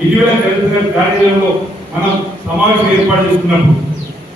ఇటీవల కలెక్టర్ కార్యాలయంలో మనం సమావేశం ఏర్పాటు చేసుకున్నప్పుడు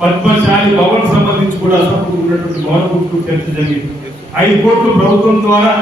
పద్మశాలి భవన్ సంబంధించి కూడా అసలు ఉన్నటువంటి భవన గురించి చర్చ జరిగింది. ఐదు కోట్లు ప్రభుత్వం ద్వారా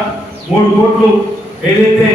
మూడు కోట్లు ఏదైతే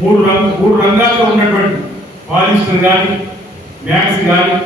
మూడు రంగ మూడు రంగాల్లో ఉన్నటువంటి పాలిస్టర్ కానీ మ్యాక్స్ కానీ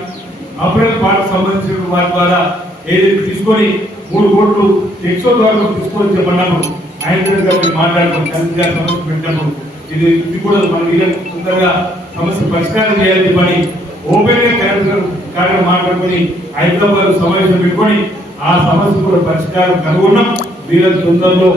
అప్రెల్ పార్ట్ సంబంధించిన వారి ద్వారా ఏదైతే తీసుకొని మూడు కోట్లు ఎక్సో ద్వారా తీసుకొని చెప్పినప్పుడు ఆయన గారు మీరు మాట్లాడుకుని కలెక్టర్ గారి సమస్య పెట్టినప్పుడు ఇది ఇది కూడా మన వీళ్ళకి తొందరగా సమస్య పరిష్కారం చేయాలని పని. ఓపెన్ కార్యక్రమం కలెక్టర్ మాట్లాడుకొని హైదరాబాద్ సమావేశం పెట్టుకొని ఆ సమస్య కూడా పరిష్కారం కనుగొన్నాం. వీళ్ళ తొందరలో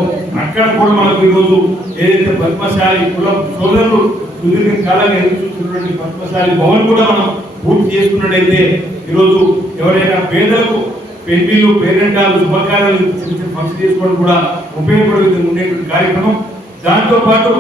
అక్కడ కూడా మనకు ఈరోజు ఏదైతే పద్మశాలి కులం సోదరులు సుదీర్ఘ కాలంగా ఎదురు చూస్తున్నటువంటి పద్మశాలి భవన్ కూడా మనం పూర్తి చేసుకున్నట్టయితే ఈరోజు ఎవరైనా పేదలకు పెళ్ళిళ్ళు పేరెంటాలు శుభకార్యాలు చిన్న చిన్న ఫంక్షన్ చేసుకోవడం కూడా ఉపయోగపడే విధంగా ఉండేటువంటి కార్యక్రమం. దాంతో పాటు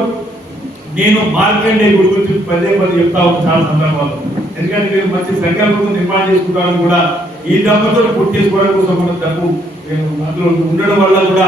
నేను మార్కండే గుడి గురించి పదే పదే చెప్తా ఉంటాను చాలా సందర్భాలు. ఎందుకంటే మీరు మంచి సంకల్పం నిర్మాణం చేసుకుంటారని కూడా ఈ డబ్బుతో పూర్తి చేసుకోవడం కోసం మన డబ్బు అందులో ఉండడం వల్ల కూడా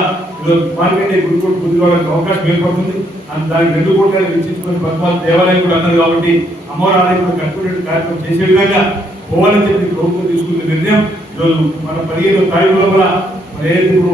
మార్కండే గుడి కూడా పూర్తి కావడానికి అవకాశం ఏర్పడుతుంది. అండ్ దానికి రెండు కోట్ల వెచ్చించుకొని పద్మాలు దేవాలయం కూడా అన్నారు కాబట్టి అమ్మవారి ఆలయం కూడా కట్టుకునే కార్యక్రమం చేసే విధంగా పోవాలని చెప్పి ప్రభుత్వం తీసుకున్న నిర్ణయం. ఈరోజు మన పదిహేను తారీఖు లోపల మరి ఇప్పుడు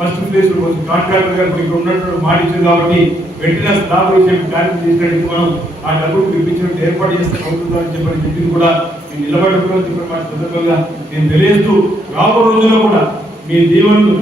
ఫస్ట్ ప్లేస్ కాంట్రాక్టర్ గారు ఇక్కడ ఉన్నటువంటి మాట ఇచ్చింది కాబట్టి వెంటనే స్లాబ్ వచ్చే కార్యక్రమం చేసినట్టు మనం ఆ డబ్బులు పిలిపించినట్టు ఏర్పాటు చేస్తే అవుతుందని చెప్పని చెప్పింది కూడా నేను నిలబడుకోవాలని చెప్పిన మాట సందర్భంగా నేను తెలియజేస్తూ రాబో రోజుల్లో కూడా మీ దీవెనలు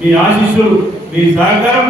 మీ ఆశీస్సులు మీ సహకారం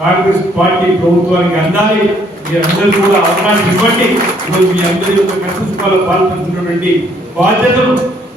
కాంగ్రెస్ పార్టీ ప్రభుత్వానికి అందాలి. మీ అందరూ కూడా అవకాశం ఇవ్వండి. ఈరోజు మీ అందరి యొక్క కష్టసుఖాలు పాల్పడుతున్నటువంటి బాధ్యతలు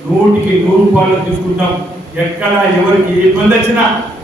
నూటికి నూరు పాలు తీసుకుంటాం. ఎక్కడ ఎవరికి ఏ ఇబ్బంది వచ్చినా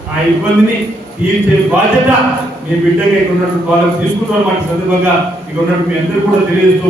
ఆ ఇబ్బందిని తీర్చే బాధ్యత మీ బిడ్డగా ఇక్కడ ఉన్నటువంటి వాళ్ళకి తీసుకుంటాం మాట సందర్భంగా ఇక్కడ ఉన్నటువంటి మీ అందరూ కూడా తెలియజేస్తూ